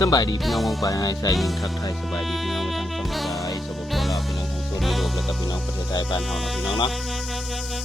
สบายดีพี่น้องวงไปไอ้ใส่ยิงทักไทยสบายดีพี่น้องไปทางฝั่งซ้ายสปปลาวพี่น้องทางโซนยุโรปแล้วก็พี่น้องประเทศไทยบ้านเฮาเนาะพี่น้องเนาะ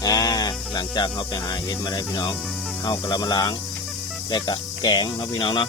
อ่าหลังจากเขาไปหาเห็ดมาได้พี่น้องเฮากระมาล้างแล้วก็แกงเนาะพี่น้องเนาะ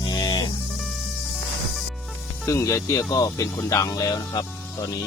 แหมซึ่งยายเตี้ยก็เป็นคนดังแล้วนะครับ ตอนนี้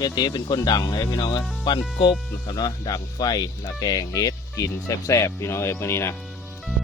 ยายเตี้ยเป็นคนดังเลยพี่น้องปั้นกบนะครับเนาะดังไฟละแกงเห็ดกินแซ่บๆพี่น้องเอ้ยวันนี้นะ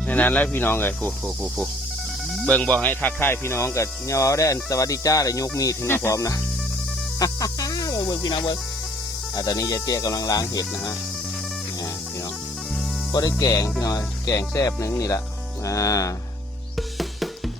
ในนั้นแล้วพี่น้องเอ้ยฟูฟูฟูฟู เบิ่งบอกให้ทักทายพี่น้องกับยอได้อันสวัสดีจ้าเลยยกมีดถึงมาพร้อมนะเบิ่งเบิ่งพี่น้องเบิ่งอ่าตอนนี้ยายเตี้ยกำลังล้างเห็ดนะฮะอ่าพี่น้องก็ได้แกงพี่น้องแกงแซ่บหนึ่งนี่แหละอ่า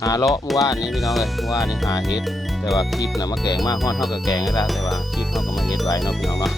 หาเลาะเมื่านนี้พี่น้องเลยเมื่านนี้หาเห็ด แต่ว่าคลิปนะมาแกงมากห้อนเท่ากับแกงแล้วแต่ว่าคลิปเท่ากับมาเห็ดไว้เนาะพี่น้องเนาะ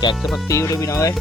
แกงสะผักติวด้วยพี่น้องเอ้ย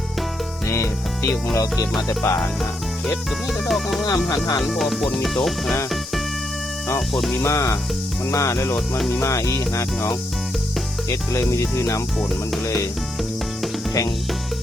นี่ผักติ้วของเราเก็บมาแต่ป่านะเก็บก็มีแต่ดอกงามๆหันๆเพอฝนมีตกนะเนาะฝนมีมามันมาแล้รถมันมีมาอีนะพี่น้องเก็ดก็เลยมีที่ถือน้ำฝนมันก็เลยแข็ง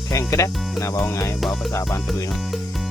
แข็งกระแดกนะเบาไงเบาภาษาบ้านตุยเนาะ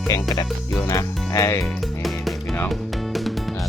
แข็งกระแดกอยู่นะเอ้ยนี่นี่พี่น้อง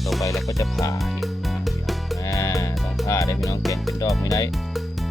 ต่อไปเราก็จะผ่าอีกนะพี่น้องอ่าต้องผ่าได้พี่น้องแกงเป็นดอกไม่ได้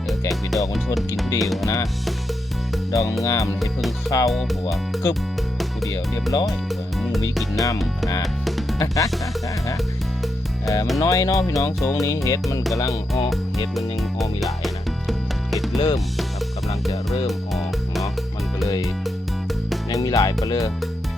เออแกงเป็นดอกมันชนกินเดียวนะ ดอกงามๆให้เพิ่งเข้าหัวกึบผู้เดียวเรียบร้อยมึงไม่กินน้ำนะเออมันน้อยเนาะพี่น้องโซงนี้เห็ดมันกำลังออกเห็ดมันยังออกมีหลายนะเห็ดเริ่มครับกำลังจะเริ่มออกเนาะมันก็เลยยังมีหลายไปเลย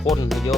พ่นโย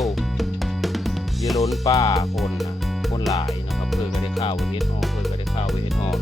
เยล้นป้าพ่นนะพ่นหลายนะครับเพื่อก็ได้ข้าวไว้เห็ดออกเพื่อก็ได้ข้าวไว้เห็ดออก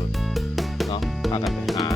เนาะพากันไปหา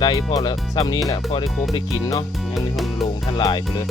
ได้พอแล้วซ้ำนี้แหละพอได้ครบได้กินเนาะยังมีคนลงท่านหลายไปเลย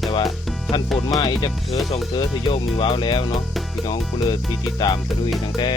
แต่ว่าท่านฝนมาอีกจะเธอสองเธอเธอโยมมีว้าวแล้วเนาะพี่น้องกูเลยที่ติดตามตะลุยตั้งแต่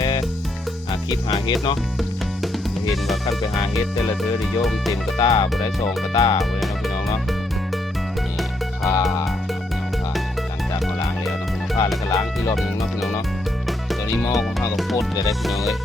อาคลิปหาเฮ็ดเนาะเห็นว่าขั้นไปหาเฮ็ดแต่ละเธอได้โยมเต็มกระต้าบ่ได้สองกระต้าบ่ได้เนาะพี่น้องเนาะนี่ผ้าพี่น้องผ้าหลังจากเราล้างแล้วเนาะผ้าแล้วก็ล้างที่รอบหนึงเนาะพี่น้องเนาะตอนนี้หม้อของข้าวกับโคตรเลยได้พี่น้องเอ้ย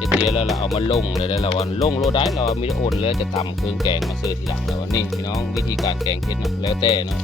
จะเตียแล้วเราเอามาลงเลยได้เราว่าลงโลได้เราไม่ได้โอนเลยจะตำเครื่องแกงมาซื้อทีหลังแล้วว่านี่พี่น้องวิธีการแกงเผ็ดเนาะแล้วแต่เนาะ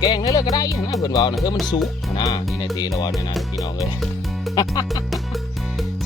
แกงได้เลยก็ได้นะเพื่อนบอกนะเฮ้ยมันสุกนะนี่ในาทีเราว่าเนี่ยนะพี่น้องเลย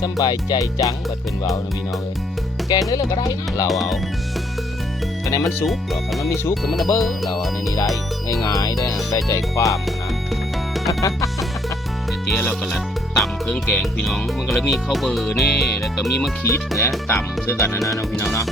สบายใจจังบัดเพื่อนเบานะพี่น้องเลยแกงได้เลยก็ได้นะเราเอาคะแนนมันสุกหรอกคันนไม่สุกแต่มันระเบ้อเราเอาในนี้ได้ง่ายๆได้ได้ใจความนะ เดี๋ยเราก็ละต่ำเครื่องแกงพี่น้อง มันก็เลยมีข้าวเบอร์แน่แล้วก็มีมะขีดนะต่ำเสื้อกันนะนะพี่น้องเนาะ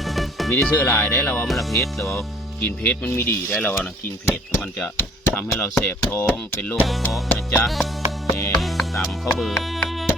มีได้เสื้อลายได้เราว่ามันละเพชรเราว่ากินเพชรมันมีดีได้เราว่านะกินเพชรมันจะทำให้เราเสพท้องเป็นโรคกระเพาะนะจ๊ะนี่ต่ำข้าวเบอร์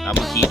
ต่ำมะขีด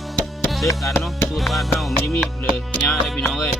เสื้อกันเนาะสูตรบ้านเฮาไม่ได้มีเลยย่าเลยพี่น้องเอ้ย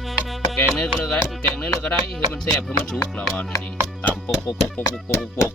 แกงเนื้อก็เลยแกงเนื้อเลยก็ได้เฮ้ยมันแซ่บเพื่อมันสุกเราว่านี่ต่ำปกปกปกปกปกปกปก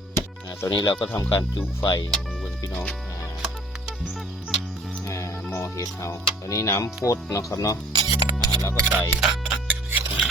ตอนนี้เราก็ทำการจุไฟของพี่น้อง เห็ดเอาอันนี้น้ำฟดนะครับเนาะแล้วก็ใส่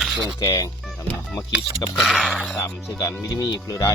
เครื่องแกงนะครับเนาะมาคิดกับกระดูกตำซื้อกันไม่ได้มีเกลือได้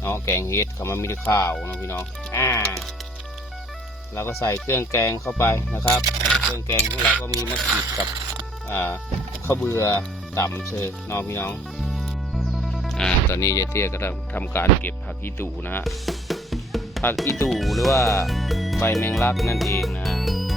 เนาะแกงเห็ดคำว่าม่ได้ข้าวเนาะพี่น้องอ่าเราก็ใส่เครื่องแกงเข้าไปนะครับ เครื่องแกงของเราก็มีมะขีดกับอ่าข้าวเบื่อตำเชิญเนาะพี่น้องอ่าตอนนี้ยายเตี้ยก็ทำทำการเก็บผักอีตูนะฮะผักอีตูหรือว่าใบแมงลักนั่นเองนะ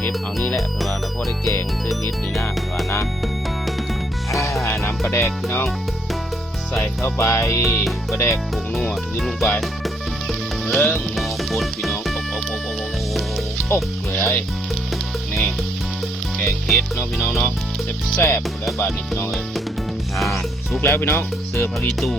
ก็บเอานี่แหละเพื่อว่าเราพอได้แกงเสื้อฮิตนี่นะเพื่อว่านะน้ำปลาแดกพี่น้อง ใส่เข้าไปปลาแดกผงนัวทิ้งลงไปเริ่มงอปนพี่น้องอกอกอกอกอกอกเลยนี่แกงเฮ็ดเนาะพี่น้องเนาะแซ่บๆแล้วบาดนี้พี่น้องเลยอ่าสุกแล้วพี่น้องเสิร์ฟผักอีตู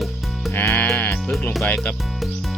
อ่าพึกลงไปกับ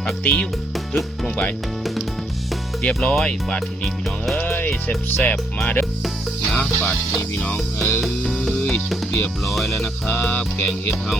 ผักติ้วพึบลงไป เรียบร้อยบาทที่นี่พี่น้องเอ้ย แซ่บๆมาเด้อนะบาทที่นี่พี่น้อง เอ้ยสุกเรียบร้อยแล้วนะครับ แกงเห็ดเฮา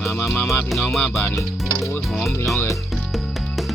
มามามามาพี่น้องมาบาทนี้โอ้ยหอมพี่น้องเลย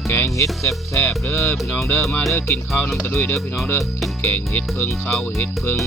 แกงเห็ดแซ่บๆเด้อพี่น้องเด้อมาเด้อกินข้าวน้ำตะลุยเด้อพี่น้องเด้อกินแกงเห็ดเพิงข้าวเห็ดเพิง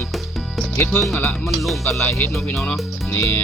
เห็ดเพิงอะละมันร่วมกันหลายเห็ดเนาะพี่น้องเนาะเนี่ย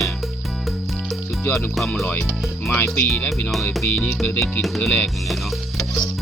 สุดยอดในความอร่อยหมาปีแล้วพี่น้องเอ้ยปีนี้เคยได้กินเทือแรกนี่แหละเนาะ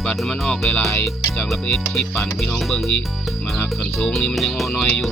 บัตรมันออกหลายๆจากระเบิดที่ปั่นพี่น้องเบิ้งอีมาหักกันสูงนี่มันยังอ้อน้อยอยู่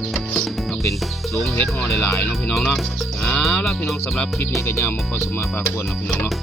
เอาเป็นสูงเฮ็ดอ้อหลายๆเนาะพี่น้องเนาะเอาละพี่น้องสำหรับคลิปนี้ก็ย่ามาพอสมมาพาควรนะพี่น้องเนาะ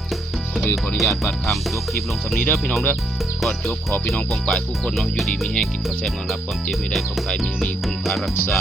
คือขออนุญาตบัดคำจบคลิปลงสำนี้เด้อพี่น้องเด้อก่อนจบขอพี่น้องปองปายผู้คนเนาะอยู่ดีมีแห้งกินข้าวแซ่บนอนรับความเจ็บไม่ได้ความไข้มีมีคุณพารักษา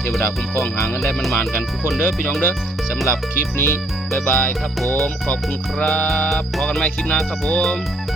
เทวดาคุ้มครองหาเงินได้มันมานกันทุกคนเด้อพี่น้องเด้อสำหรับคลิปนี้บายบายครับผม ขอบคุณครับพอกันใหม่คลิปหน้าครับผม